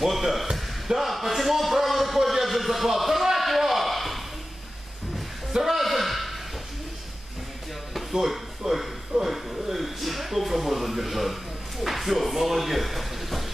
Вот так. Да, почему он правой рукой держит заклад? Давайте его! Сразу! Стойку, стойку, стойку. Эй, сколько можно держать? Все, молодец.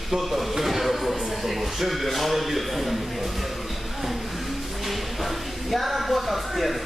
Кто там Шендер работал с тобой? Шендер, молодец. Я работал с первым.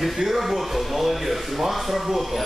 И ты работал, молодец. И Макс работал.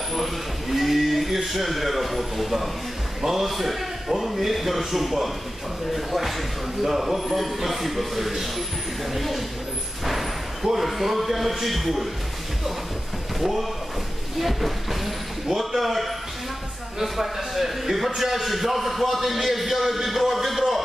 И, и Шендер работал, да. Молодцы. Он умеет хорошо. Очень Да, вот вам спасибо, Сергей. Коля, кто он тебя мочить будет? Вот. Вот так. И почаще. Взял захват Илье, сделай бедро, бедро.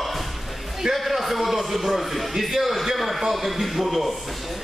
Пять раз его должен бросить. Не сделаешь, где моя палка бить буду?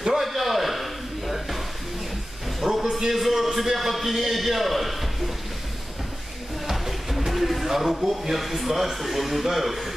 Давай делай. Руку снизу к себе подкини и делай. А руку не отпускай, чтобы он ударился.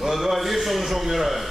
А, давай, видишь, он уже умирает.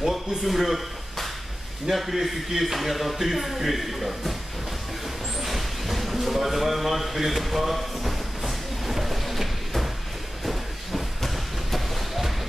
Вот пусть умрет. У меня крестик есть, у меня там 30 крестиков. Давай, давай, Макс, бери захват.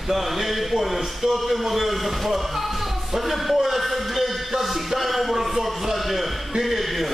Да, я не понял, что ты ему даешь захват? Возьми пояс блядь, как дай ему бросок сзади, переднюю.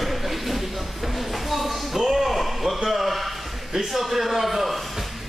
Ну, вот так. Еще три раза.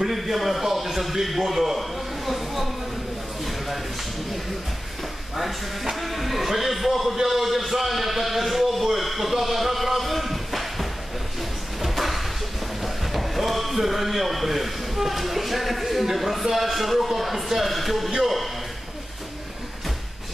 Блин, где моя палка, сейчас бить буду. Ходи сбоку, делай удержание, так тяжело будет. Куда-то раз, раз. Вот ты ранил, блин. Ты бросаешь руку, отпускаешь, тебя убьет.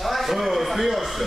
О, смеешься.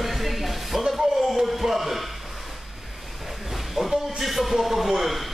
На голову будет падать. А потом учиться плохо будет.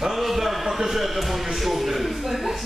А ну да, покажи этому мешку, блин.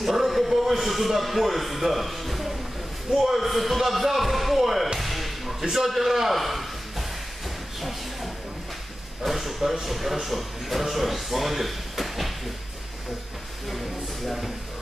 Руку повыше туда, к поясу, да. К Поясу туда взял за пояс. Еще один раз. Хорошо, хорошо, хорошо, хорошо, молодец.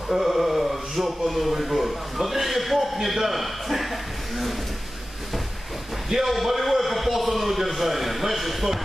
Э, Жопа Новый год. Смотри, не пукни, да. Делал болевой, попался на удержание. Знаешь, стойку.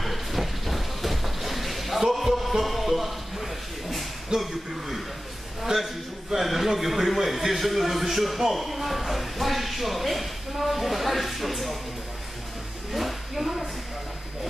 Стоп, стоп, стоп, стоп. Ноги прямые. Дальше руками, ноги прямые. Здесь же нужно за счет ног.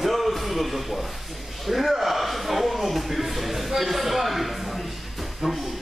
Делай отсюда захват. Раз, а он ногу. Переставляет. Другую.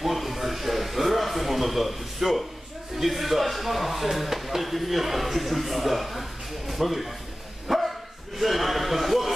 Вот он вращается. Раз ему назад. И все. Иди сюда. Этим местом чуть-чуть сюда. Смотри. Движение как-то вот.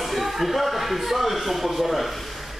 Не так, как ты ставишь, что он подворачивает.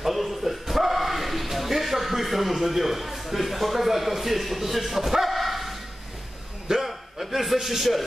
А нужно сказать. Ха! Видишь, как быстро нужно делать? То есть показать подсечку, подсечку. Ха! Да, а теперь защищай.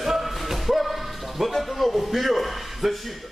Хоп! Вот эту ногу вперед. Защита.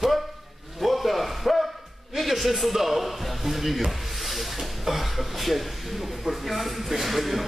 Хоп! Вот так. Хоп! Видишь и сюда. Вот. Видишь. Ах, отвечай. Блин.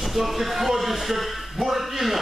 Что ты ходишь, как Буратино?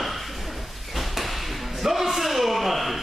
Задушил его нафиг.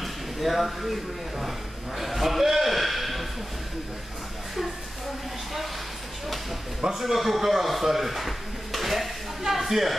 А ты? Пошли вокруг коралла стали. Все.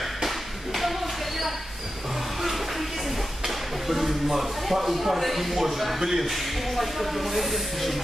Блин, па- упасть не может, блин.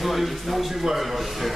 Блин, мы убиваем вообще.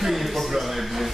Хрень поганая, блин.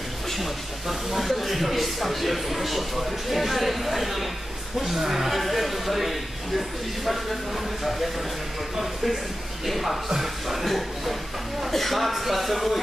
Макс, поцелуй.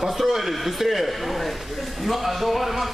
Построились, быстрее. Давай, Макс,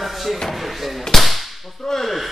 вообще приключения. Построились.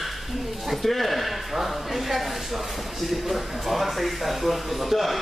Быстрее. Такой. Так.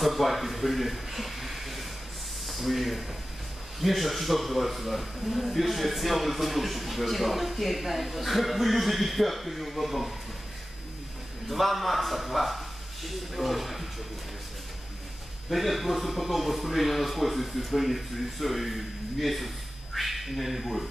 Собаки, блин. Свои. Миша, что давай сюда? Видишь, я снял и забыл, что тебя ждал. Как вы любите пятками в одном. Два Макса, два. Да нет, просто потом воспаление насквозности в больницу, и все, и месяц меня не будет.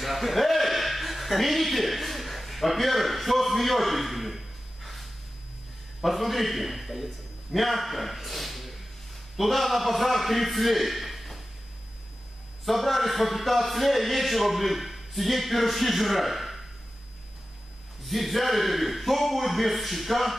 Эй! Видите? Во-первых, что смеетесь, блин? Посмотрите. Мягко. Туда на базар 30 лей. Собрались по 15 лей, нечего, блин, сидеть пирожки жрать. Здесь взяли, говорю, кто будет без щитка?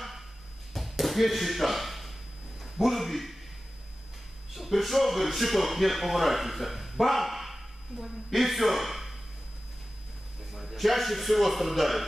Без щитка. Буду бить. Пришел, говорит, щиток, нет, поворачивается. Бам! И все. Чаще всего страдают.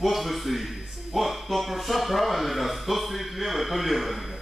Вот вы стоите. Вот, кто правша, правая нога, кто стоит левая, то левая нога.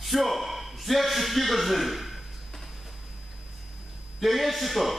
Все, все щитки быть. У тебя есть щиток?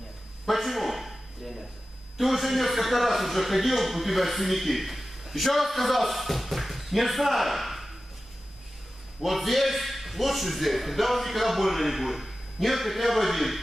Нет. Почему? Тренер. Ты уже несколько раз уже ходил, у тебя синяки. Еще раз сказал, не знаю. Вот здесь, лучше здесь, тогда вам никогда больно не будет. Нет, хотя бы один.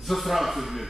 Засранцы, блин.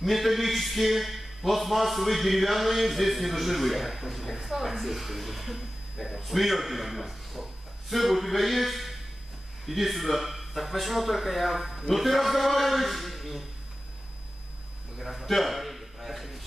Металлические, пластмассовые, деревянные здесь не должны быть. Смеетесь. Сын у тебя есть? Иди сюда. Так почему только я... Ну ты разговариваешь.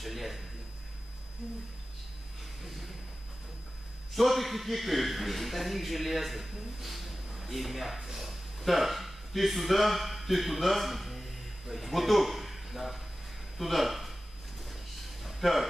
Железо. Что ты хихикаешь, блин? Витамин железный. И мягкий. Так, ты сюда, ты туда. Тут, Да. туда. Так,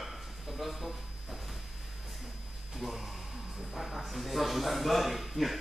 Саша сюда. Нет,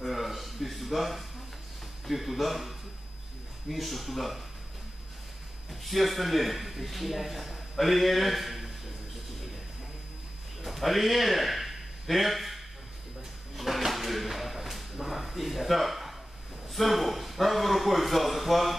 э, ты сюда, ты туда, Миша туда. Все остальные. Алинея. Алинея. Нет. Так, Сырбу, правой рукой взял захват.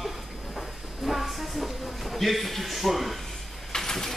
10 чуть школе.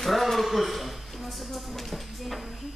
Правой рукой. У нас суббота день нужен.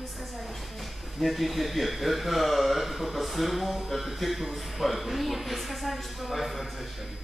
Вы сказали, что... Нет, нет, нет, нет. Это, это только сырму, это те, кто выступает. Нет, вы сказали, что...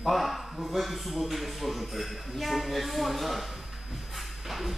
А, мы в эту субботу не сможем потому Я у меня семинар.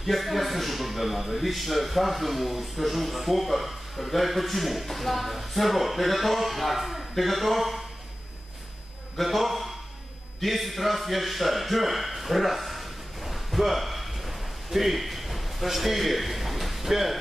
Я, я скажу, когда надо. Лично каждому скажу, сколько, когда и почему. Сырбо, ты готов? Ты готов? Готов? Десять раз я считаю. Джой, раз, два, три, четыре, пять,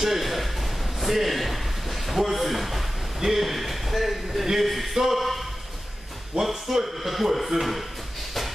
шесть, семь, восемь, девять, десять. Стоп! Вот что это такое, Сырбо?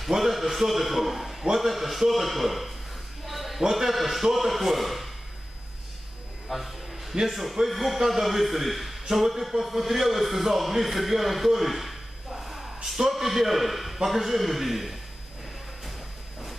Вот это что такое? Вот это что такое? Вот это что такое? Мне что, в Facebook надо выставить, чтобы ты посмотрел и сказал, блин, Сергей Анатольевич, что ты делаешь? Покажи мне деньги.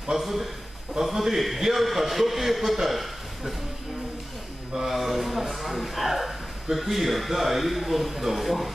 Посмотри, посмотри, девушка, что ты ее пытаешь? А, какие? Да, и вот туда вот.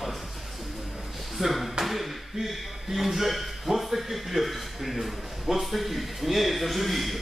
Сэр, блин, ты, ты уже вот таких лет тренируешь. Вот таких. У меня есть даже видео.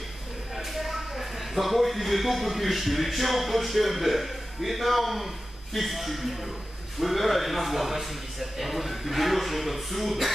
Заходите в YouTube и пишите лечил.мд. И там тысячи видео. Выбирайте название. 85. Ты берешь вот отсюда,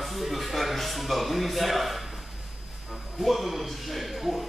отсюда ставишь сюда. Ну нельзя. Вот оно движение, вот.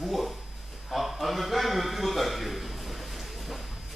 Вот. А, а ногами вот ты вот так делаешь.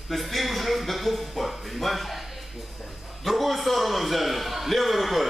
То есть ты уже готов упасть, понимаешь? Другую сторону взяли, левой рукой.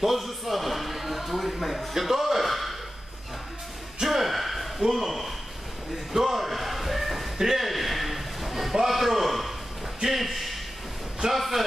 Тот же самый. Готовы? Джим, uno, dos, tres, cuatro, cinco, шесте,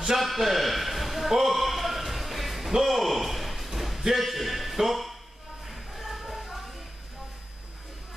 шесте, оп, ну, десять, стоп.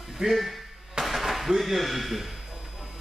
Теперь вы держите.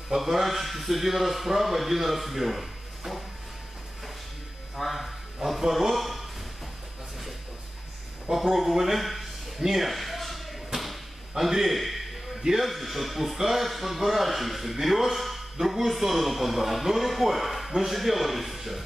Подворачивайтесь один раз вправо, один раз влево. Отворот. Попробовали? Нет. Андрей, держишь, отпускаешь, подворачиваешься. Берешь другую сторону подвора. Одной рукой. Мы же делали сейчас.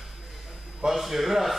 Пошли. Раз,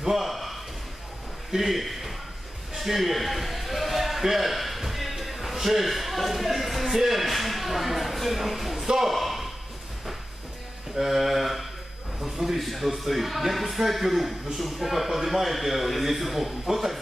два, три, четыре, пять, шесть, семь. Стоп! Э, Посмотрите, кто стоит. Не опускайте руку, потому что вы пока поднимаете, если плохо. Вот так.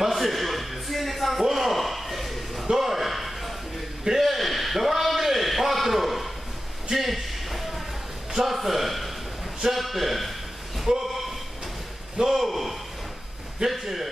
Пошли. Uno, dos, tres, давай, Андрей, cuatro, cinco, шесте, шесте, оп, ну, десять,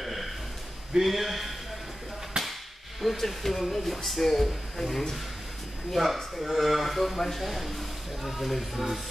Веня, Ну, только Мудикс ходить. Так, э, Дом большая.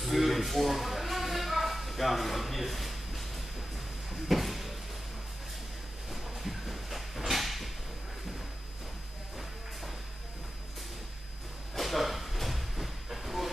сыр, фор. Так. Вот.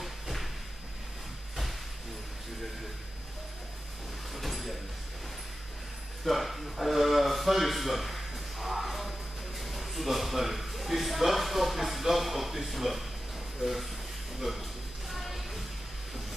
Так, э, ставим сюда. Сюда ставим. Сюда встал, ты сюда. Э, сюда.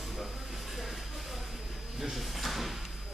Сюда. Держи.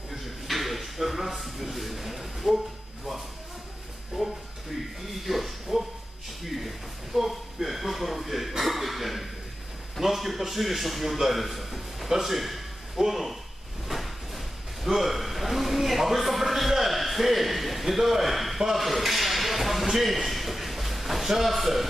Держи. Держи. Раз, держи. Оп, два. Оп, три. И идешь. Оп, четыре. Оп, пять. Только руки. Руки тянете. Ножки пошире, чтобы не удариться. Пошире. Ону. Давай. А вы сопротивляетесь. Средний. Не давайте. Патру. Чинч. Шасса.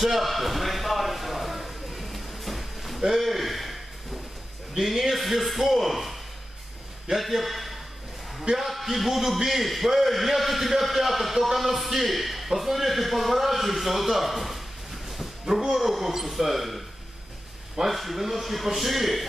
Шапка. Эй, Денис Вискон, я тебе пятки буду бить. Эй, нет у тебя пяток, только носки. Посмотри, ты подворачиваешься вот так вот. Другую руку поставили. Мальчики, вы ножки пошире.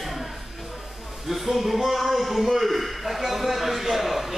Вискон, другую руку мы.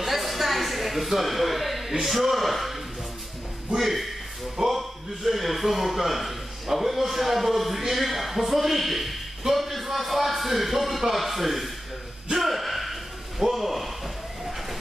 Достань. Еще раз. Вы. Движение, потом руками. А вы ножки наоборот. Или, посмотрите, кто-то из вас так стоит, кто-то так стоит. Джек! Вон он.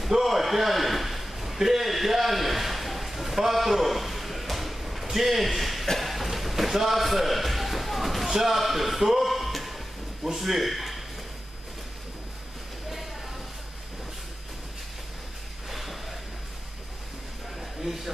Стой, тянем. Трей, тянем. Патрон. Ченч. Шассе. Шапка. Стоп. Ушли.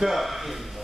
Так,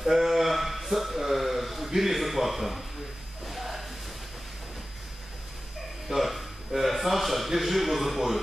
э, с- э, бери заклад там. Так, э, Саша, держи его за пояс.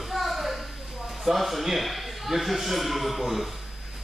Саша, нет, держи шеблю за пояс.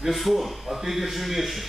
Вискун, а ты держи леший.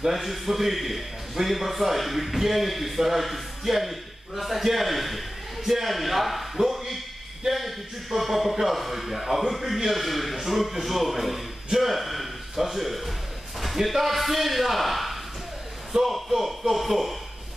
Значит, смотрите, вы не бросаете, вы тянете, стараетесь, тянете, тянете, тянете. Ну и тянете, чуть по- по- показываете, а вы придерживаете, что вы тяжело было. Джем, скажи, не так сильно. Стоп, стоп, стоп, стоп.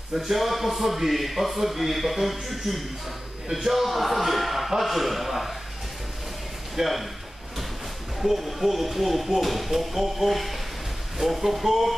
Сначала послабее, послабее, потом чуть-чуть. Сначала послабее. Хаджира. Тянем. Полу, полу, полу, полу. Оп, оп, оп. Оп, оп, оп.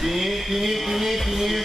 Тяни, тяни, тяни, тяни.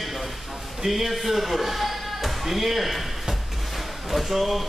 Тяни сыргу. Тяни. Пошел.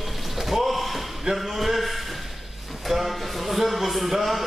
Оп, вернулись. Так, сыргу сюда.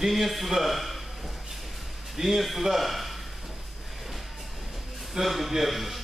Денис сюда. Денис сюда. Сыргу держишь.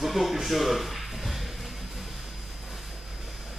Бутылку еще раз.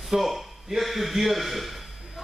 Стоп. Те, кто держит,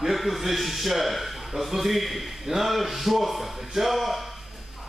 те, кто защищает. Посмотрите, не надо жестко. Сначала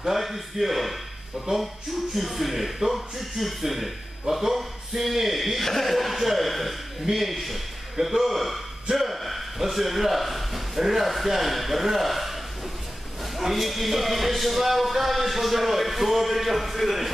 дайте сделать, потом чуть-чуть сильнее, потом чуть-чуть сильнее, потом сильнее. Видите, получается меньше. Готовы? Значит, раз, раз тянем, раз. Тяни, тяни, тяни сюда руками подорой.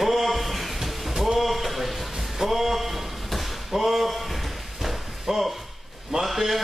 Оп, оп, оп, оп, оп, оп. Мате.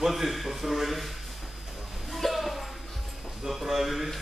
Вот здесь построились. Заправились.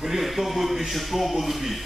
Блин, кто будет бить щитков, буду бить.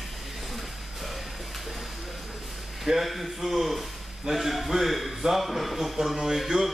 В пятницу, значит, вы завтра, кто в парно идет,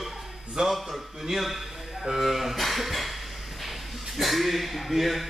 завтра, кто нет, э, тебе, тебе,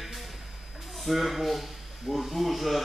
сырму, бурдужа,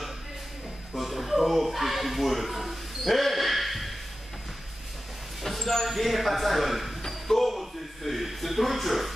патруков, кто борется. Эй! Бери, пацан. Кто вот здесь стоит? Петручев?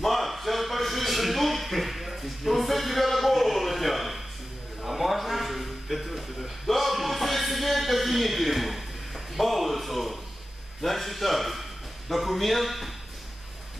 Мам, сейчас большие придут, трусы тебя на голову натянут. А можно? Да, и ему. Балуется он. Значит так, документ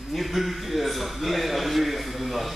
не бюллетень, этот, не 12.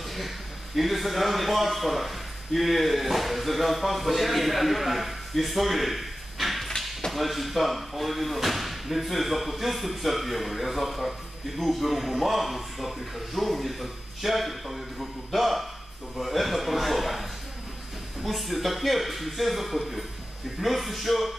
Или загранпаспорт, или загранпаспорт, или. История. Значит, там половину лицей заплатил 150 евро, я завтра иду, беру бумагу, сюда прихожу, мне этот чатик, там я беру туда, чтобы это прошло. Пусть так нет, лицей заплатил. И плюс еще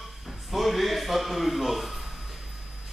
100 лей стартовый взнос.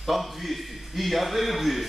Там 200. И я даю 200.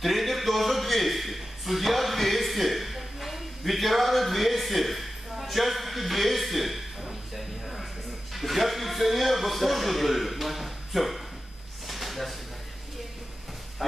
Тренер тоже 200. Судья 200. Ветераны 200. Участники 200. Так я пенсионер, вот тоже даю. Все.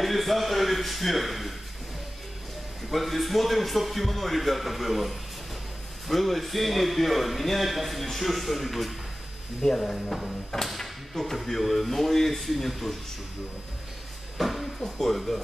Или завтра, или в четверг. И смотрим, чтобы темно, ребята, было. Было синее, белое. Меняется или еще что-нибудь. Белая надо мне. Не только белое, но и синее тоже, чтобы было. Ну, Неплохое, да.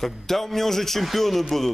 Когда у меня уже чемпионы будут?